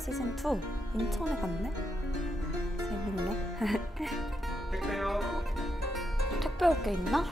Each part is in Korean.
시즌 2 인천에 갔네? 재밌네. 택배요. 택배 올 게 있나?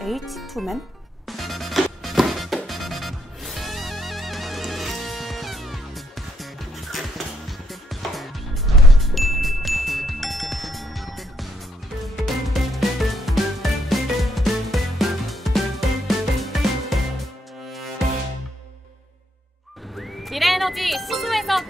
H2맨?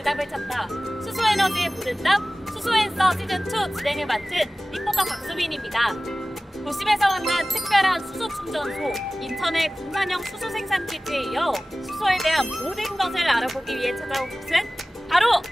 수소에서 그 답을 찾다. 수소에너지의 보든답 수소앤서 시즌2 진행을 맡은 리포터 박수민입니다. 도심에서 만난 특별한 수소 충전소, 인천의 군만형 수소 생산 기지에 이어 수소에 대한 모든 것을 알아보기 위해 찾아온 곳은 바로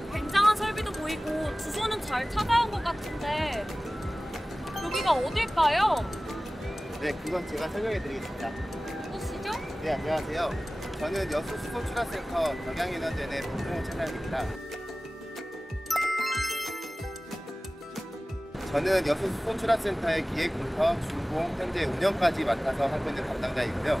저는 여수 수소 출하센터의 기획부터 준공, 현재 운영까지 맡아서 하고 있는 담당자이고요.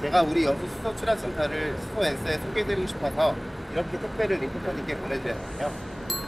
제가 우리 여수 수소 출하센터를 수소 엔서에 소개해드리고 싶어서 이렇게 택배를 리포터님께 보내드렸거든요.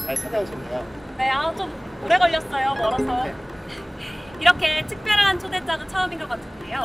잘 찾아오셨네요. 네, 아, 좀 오래 걸렸어요, 멀어서. 네. 이렇게 특별한 초대장은 처음인 것 같은데요.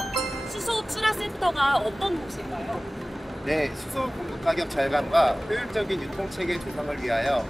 수소 출하센터가 어떤 곳일까요? 네, 수소 공급 가격 절감과 효율적인 유통체계 조성을 위하여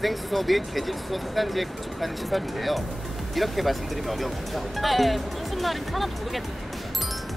생수소 및 계질수소 생산지에 구축하는 시설인데요. 이렇게 말씀드리면 어려운가요? 네, 무슨 말인지 하나도 모르겠네요.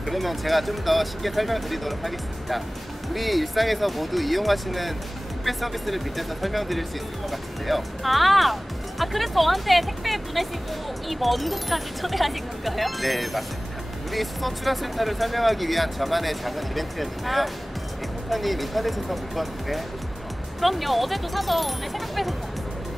그러면 제가 좀 더 쉽게 설명드리도록 하겠습니다. 우리 일상에서 모두 이용하시는 택배 서비스를 빗대서 설명드릴 수 있을 것 같은데요. 아, 아 그래서 저한테 택배 보내시고 이 먼 곳까지 초대하신 건가요? 네, 맞습니다. 우리 수소 출하센터를 설명하기 위한 저만의 작은 이벤트였는데요. 아. 리포터님 인터넷에서 물건 구매해보셨죠? 그럼요, 어제도 사서 오늘 새벽 배송.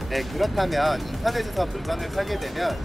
네, 그렇다면 인터넷에서 물건을 사게 되면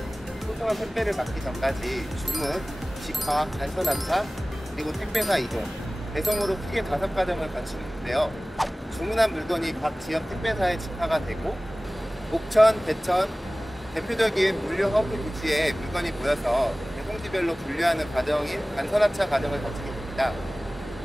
소중한 택배를 받기 전까지 주문, 집하, 간선하차, 그리고 택배사 이동, 배송으로 크게 다섯 과정을 거치는데요. 주문한 물건이 각 지역 택배사에 집하가 되고 옥천, 대천, 대표적인 물류 허브 부지에 물건이 모여서 배송지별로 분류하는 과정인 간선하차 과정을 거치게 됩니다.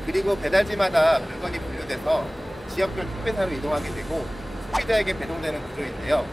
그리고 배달지마다 물건이 분류돼서 지역별 택배사로 이동하게 되고 소비자에게 배송되는 구조인데요.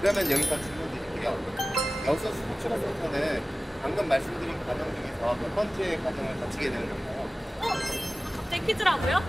그러면 여기서 질문 드릴게요. 여수 수출센터는 방금 말씀드린 과정 중에서 몇 번째 과정을 거치게 되는 건가요? 어? 갑자기 퀴즈라고요?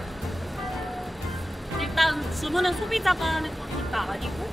일단 주문은 소비자가 하는 거니까 아니고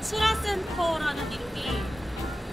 수라센터라는 이름이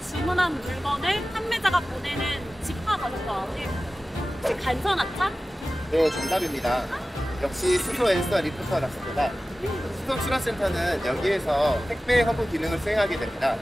주문한 물건을 판매자가 보내는 집화 아니고 혹시 간선하차? 네, 정답입니다. 역시 수소 엔서 리포터 같습니다. 수소 출하센터는 여기에서 택배 허브 기능을 수행하게 됩니다.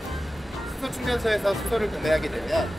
수소 충전소에서 수소를 구매하게 되면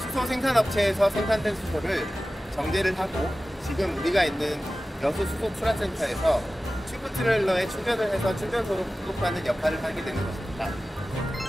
수소 생산업체에서 생산된 수소를 정제를 하고 지금 우리가 있는 여수 수소 출하센터에서 튜브 트레일러에 충전을 해서 충전소로 공급하는 역할을 하게 되는 것입니다.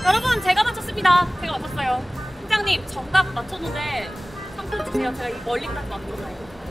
여러분 제가 맞췄습니다. 제가 맞췄어요. 팀장님 정답 맞췄는데 상품 주세요. 제가 이 멀리까지 맞췄어요.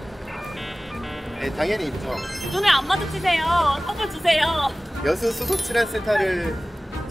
네, 당연히 있죠. 눈을 안 마주치세요. 선물 주세요. 여수 수소 출하센터를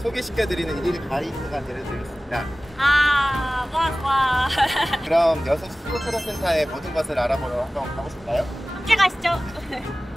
소개시켜드리는 일일 가이드가 되어드리겠습니다. 아, 좋아 좋아. 그럼 여수 수소 출하센터의 모든 것을 알아보러 한번 가보실까요? 함께 가시죠.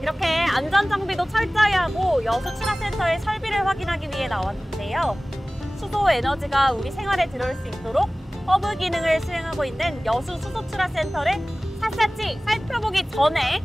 이렇게 안전 장비도 철저히 하고 여수 출하센터의 설비를 확인하기 위해 나왔는데요. 수소 에너지가 우리 생활에 들어올 수 있도록 허브 기능을 수행하고 있는 여수 수소 출하센터를 샅샅이 살펴보기 전에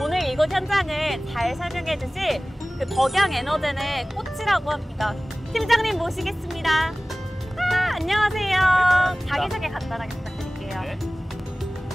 오늘 이곳 현장을 잘 설명해 주실 그 덕양 에너젠의 코치라고 합니다. 팀장님 모시겠습니다. 아, 안녕하세요. 자기소개 간단하게 부탁드릴게요. 네.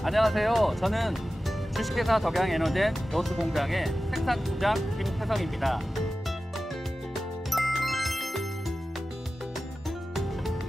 안녕하세요. 저는 주식회사 덕양 에너젠 여수 공장의 생산 부장 김태성입니다.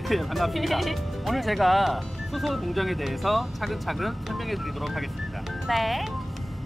네, 반갑습니다. 오늘 제가 수소 공정에 대해서 차근차근 설명해 드리도록 하겠습니다. 네.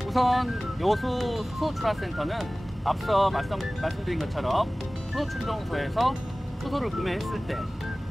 우선 여수 수소 출하센터는 앞서 말씀, 말씀드린 것처럼 수소 충전소에서 수소를 구매했을 때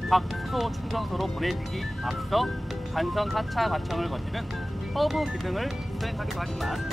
각 수소 충전소로 보내지기 앞서 간선 하차 과정을 거치는 허브 기능을 수행하기도 하지만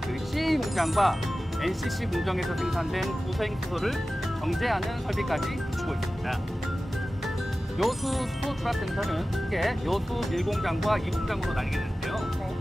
그 CA 공장과 NCC 공정에서 생산된 부생 수소를 정제하는 설비까지 갖추고 있습니다. 여수 수소 출하센터는 크게 여수 1공장과 2공장으로 나뉘게 되는데요. 네.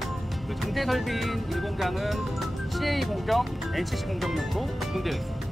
그 정제 설비인 1공장은 CA 공정, NCC 공정용으로 구분되어 있습니다.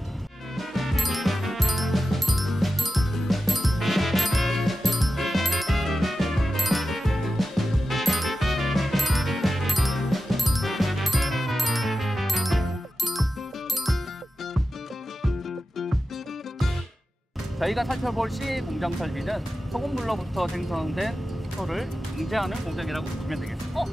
저희가 살펴볼 CA 공장 설비는 소금물로부터 생성된 수소를 정제하는 공장이라고 보시면 되겠습니다.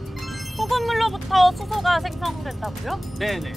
소금물로부터 수소가 생성된다고요? 네네.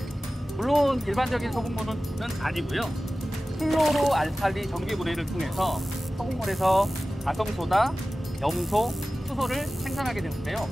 물론 일반적인 소금물은 아니고요. 플로로 알칼리 전기 분해를 통해서 소금물에서 가성소다, 염소, 수소를 생산하게 되는데요.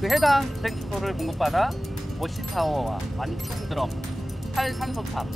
그 해당 주생 수소를 공급받아 워시타워와 만충 드럼, 탈산소탑,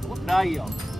그리고 드라이어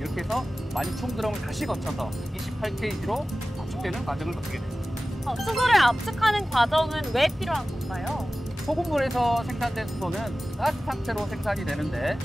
이렇게 해서 만충 드럼을 다시 거쳐서 28kg로 압축되는 과정을 거치게 됩니다. 어, 수소를 압축하는 과정은 왜 필요한 건가요? 소금물에서 생산된 수소는 가스 상태로 생산이 되는데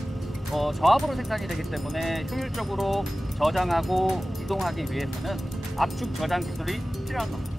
어, 저압으로 생산이 되기 때문에 효율적으로 저장하고 이동하기 위해서는 압축 저장 기술이 필요한 겁니다.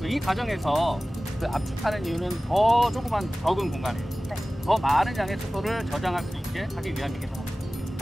그이 과정에서 그 압축하는 이유는 더 조그만 적은 공간에 네. 더 많은 양의 수소를 저장할 수 있게 하기 위함이기도 합니다.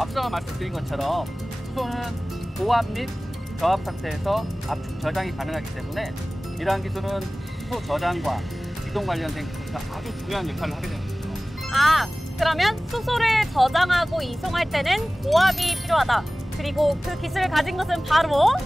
앞서 말씀드린 것처럼 수소는 고압 및 저압 상태에서 압축 저장이 가능하기 때문에 이러한 기술은 수소 저장과 이동 관련된 기술과 아주 중요한 역할을 하게 되는 거죠. 아, 그러면 수소를 저장하고 이송할 때는 고압이 필요하다. 그리고 그 기술을 가진 것은 바로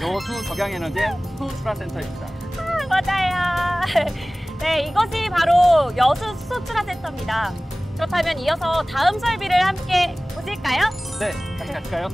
여수 덕양에너제 수소 출하센터입니다. 아, 맞아요. 네, 이것이 바로 여수 수소출하센터입니다. 그렇다면 이어서 다음 설비를 함께 보실까요? 네, 같이 갈까요?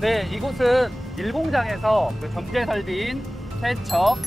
네, 이곳은 일공장에서 그 정제 설비인 세척,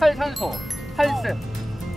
탈산소, 탈습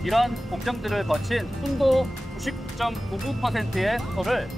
이런 공정들을 거친 순도 90.99%의 수소를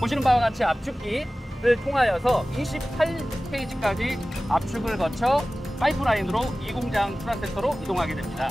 보시는 바와 같이 압축기를 통하여서 28kg까지 압축을 거쳐 파이프라인으로 이 공장 출하센터로 이동하게 됩니다.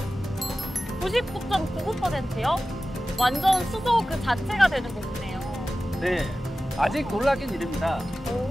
99.99%요? 완전 수소 그 자체가 되는 거네요. 네, 아직 놀라긴 이릅니다.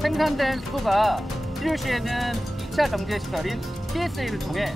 생산된 수소가 필요시에는 2차 정제 시설인 PSA를 통해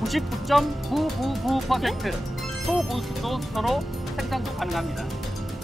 99.999% 소고수도 수소로 생산도 가능합니다.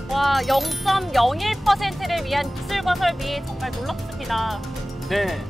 와, 0.01%를 위한 기술과 설비 정말 놀랍습니다. 네,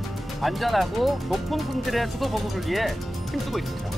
안전하고 높은 품질의 수소 보급을 위해 힘쓰고 있습니다.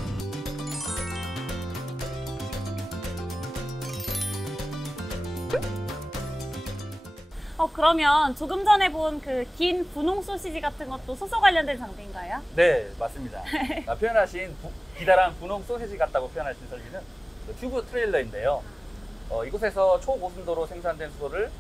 어, 그러면 조금 전에 본 그 긴 분홍 소시지 같은 것도 수소 관련된 장비인가요? 네, 맞습니다. 아, 표현하신 부- 기다란 분홍 소세지 같다고 표현하신 설비는 그 튜브 트레일러인데요. 어, 이곳에서 초고순도로 생산된 수소를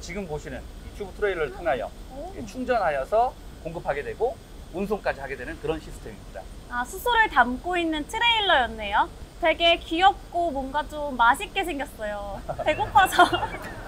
지금 보시는 이 튜브 트레일러를 통하여 오. 충전하여서 공급하게 되고 운송까지 하게 되는 그런 시스템입니다. 아, 수소를 담고 있는 트레일러였네요. 되게 귀엽고 뭔가 좀 맛있게 생겼어요. 배고파서.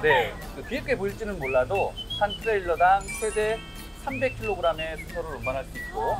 네, 그 귀엽게 보일지는 몰라도 한 트레일러당 최대 300kg의 수소를 운반할 수 있고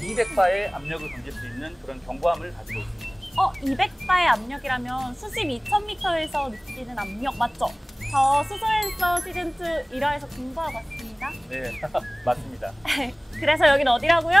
200바의 압력을 견딜 수 있는 그런 견고함을 가지고 있습니다. 어, 200바의 압력이라면 수심 2000m에서 느끼는 압력 맞죠? 저 수소앤서 시즌2 1화에서 공부하고 왔습니다. 네, 맞습니다. 그래서 여긴 어디라고요?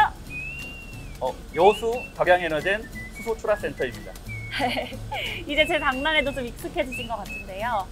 어, 여수 덕양에너젠 수소 출하센터입니다. 이제 제 장난에도 좀 익숙해지신 것 같은데요.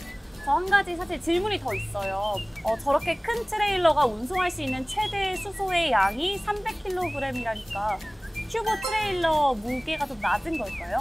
저 한 가지 사실 질문이 더 있어요. 어, 저렇게 큰 트레일러가 운송할 수 있는 최대 수소의 양이 300kg이라니까 튜브 트레일러 무게가 좀 낮은 걸까요?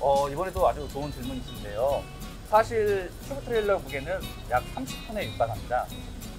어, 이번에도 아주 좋은 질문이신데요. 사실 튜브 트레일러 무게는 약 30톤에 육박합니다.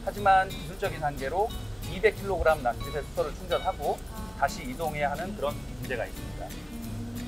하지만 기술적인 한계로 200kg 남짓의 수소를 충전하고 다시 이동해야 하는 그런 문제가 있습니다.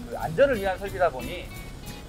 그 안전을 위한 설비다 보니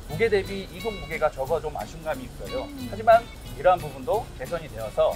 무게 대비 이동 무게가 적어 좀 아쉬운 감이 있어요. 하지만 이러한 부분도 개선이 되어서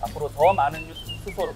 앞으로 더 많은 수소를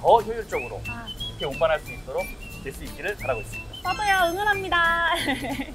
더 효율적으로 아, 이렇게 운반할 수 있도록 될 수 있기를 바라고 있습니다. 저도요 응원합니다.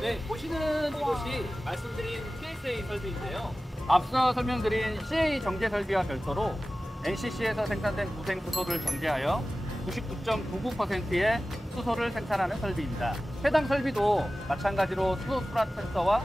네, 보시는 이곳이 말씀드린 PSA 설비인데요. 앞서 설명드린 CA 정제 설비와 별도로 NCC에서 생산된 구생 수소를 정제하여 99.99%의 수소를 생산하는 설비입니다. 해당 설비도 마찬가지로 수소 수납 센서와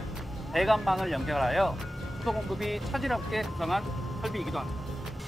배관망을 연결하여 수소 공급이 차질없게 구성한 설비이기도 합니다.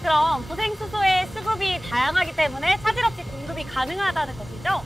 그럼 부생수소의 수급이 다양하기 때문에 차질 없이 공급이 가능하다는 것이죠.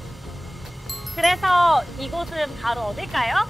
그래서 이곳은 바로 어딜까요?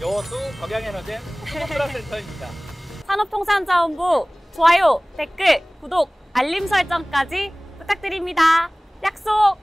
여수 덕양에너젠 수소수납센터입니다. 산업통상자원부 좋아요, 댓글, 구독, 알림 설정까지 부탁드립니다. 약속!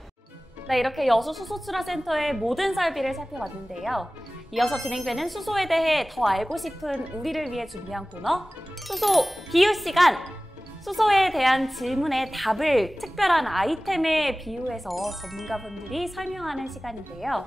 네, 이렇게 여수 수소출하센터의 모든 설비를 살펴봤는데요. 이어서 진행되는 수소에 대해 더 알고 싶은 우리를 위해 준비한 코너 수소 비유 시간! 수소에 대한 질문의 답을 특별한 아이템에 비유해서 전문가분들이 설명하는 시간인데요.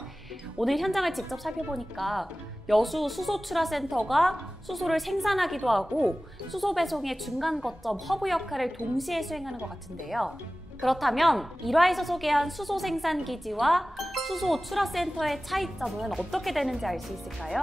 오늘 현장을 직접 살펴보니까 여수 수소출하센터가 수소를 생산하기도 하고 수소 배송의 중간 거점 허브 역할을 동시에 수행하는 것 같은데요. 그렇다면 1화에서 소개한 수소 생산 기지와 수소 출하센터의 차이점은 어떻게 되는지 알 수 있을까요?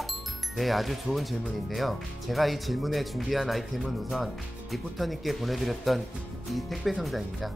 네, 아주 좋은 질문인데요. 제가 이 질문에 준비한 아이템은 우선 리포터님께 보내드렸던 이 택배 상자입니다.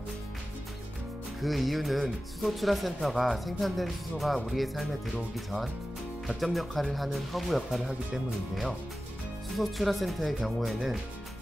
그 이유는 수소 출하센터가 생산된 수소가 우리의 삶에 들어오기 전 거점 역할을 하는 허브 역할을 하기 때문인데요. 수소 출하센터의 경우에는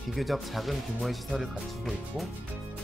비교적 작은 규모의 시설을 갖추고 있고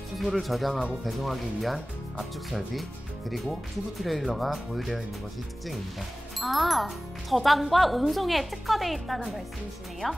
수소를 저장하고 배송하기 위한 압축 설비 그리고 튜브 트레일러가 보유되어 있는 것이 특징입니다. 아, 저장과 운송에 특화되어 있다는 말씀이시네요.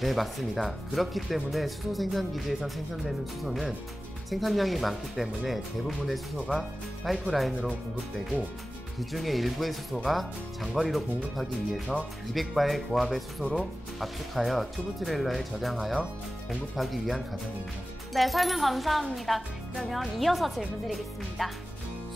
네, 맞습니다. 그렇기 때문에 수소 생산 기지에서 생산되는 수소는 생산량이 많기 때문에 대부분의 수소가 파이프라인으로 공급되고 그 중에 일부의 수소가 장거리로 공급하기 위해서 200바의 고압의 수소로 압축하여 튜브 트레일러에 저장하여 공급하기 위한 과정입니다. 네, 설명 감사합니다. 그러면 이어서 질문 드리겠습니다.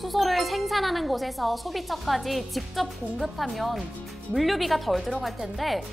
수소를 생산하는 곳에서 소비처까지 직접 공급하면 물류비가 덜 들어갈 텐데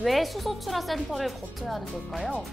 왜 수소 출하 센터를 거쳐야 하는 걸까요?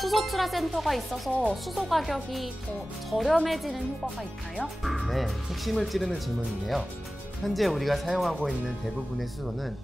수소 출하 센터가 있어서 수소 가격이 더 저렴해지는 효과가 있나요? 네, 핵심을 찌르는 질문인데요. 현재 우리가 사용하고 있는 대부분의 수소는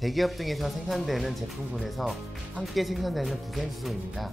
대기업 등에서 생산되는 제품군에서 함께 생산되는 부생수소입니다.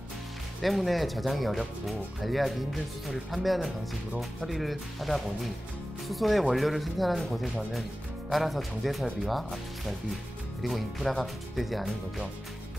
때문에 저장이 어렵고 관리하기 힘든 수소를 판매하는 방식으로 처리를 하다 보니 수소의 원료를 생산하는 곳에서는 따라서 정제 설비와 압축 설비 그리고 인프라가 구축되지 않은 거죠.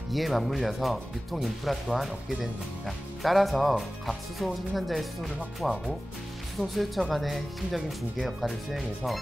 이에 맞물려서 유통 인프라 또한 없게 되는 겁니다. 따라서 각 수소 생산자의 수소를 확보하고 수소 수요처 간의 핵심적인 중개 역할을 수행해서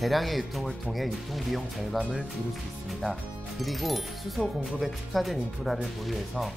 대량의 유통을 통해 유통 비용 절감을 이룰 수 있습니다. 그리고 수소 공급에 특화된 인프라를 보유해서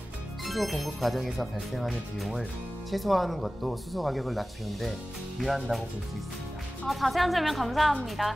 수소 공급 과정에서 발생하는 비용을 최소화하는 것도 수소 가격을 낮추는데 기여한다고 볼 수 있습니다. 아, 자세한 설명 감사합니다.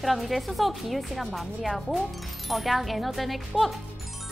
그럼 이제 수소 비유 시간 마무리하고 덕양 에너젠의 꽃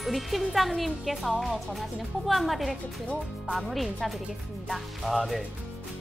우리 팀장님께서 전하시는 포부 한마디를 끝으로 마무리 인사드리겠습니다. 아, 네.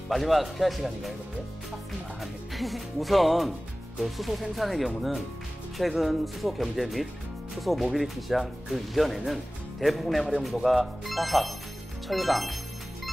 마지막 PR 시간인가요, 그러면? 맞습니다. 아, 네. 우선 그 수소 생산의 경우는 최근 수소 경제 및 수소 모빌리티 시장 그 이전에는 대부분의 활용도가 화학, 철강,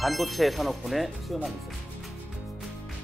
반도체 산업군의 수요만 있었습니다.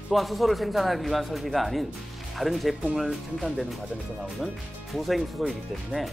또한 수소를 생산하기 위한 설비가 아닌 다른 제품을 생산되는 과정에서 나오는 고생 수소이기 때문에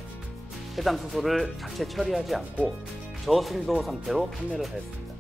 해당 수소를 자체 처리하지 않고 저순도 상태로 판매를 하였습니다.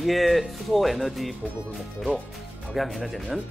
이에 수소 에너지 보급을 목표로 덕양 에너제는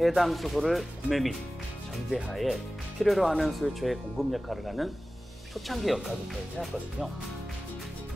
해당 수소를 구매 및 정제하에 필요로 하는 수요처의 공급 역할을 하는 초창기 역할부터 해왔거든요.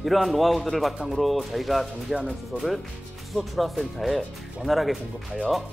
이러한 노하우들을 바탕으로 저희가 정제하는 수소를 수소출하센터에 원활하게 공급하여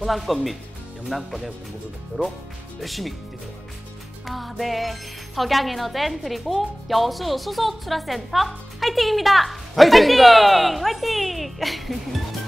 호남권 및 영남권의 공급을 목표로 열심히 뛰도록 하겠습니다. 아, 네. 덕양 에너젠 그리고 여수 수소 출하센터 화이팅입니다. 화이팅입니다. 화이팅!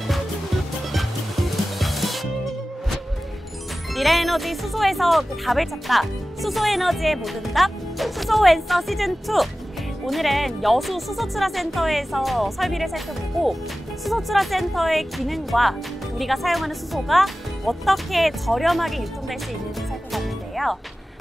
미래에너지 수소에서 그 답을 찾다. 수소에너지의 모든 답. 수소앤서 시즌2. 오늘은 여수 수소출하센터에서 설비를 살펴보고 수소출하센터의 기능과 우리가 사용하는 수소가 어떻게 저렴하게 유통될 수 있는지 살펴봤는데요.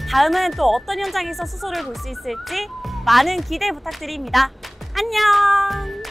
다음은 또 어떤 현장에서 수소를 볼 수 있을지 많은 기대 부탁드립니다. 안녕!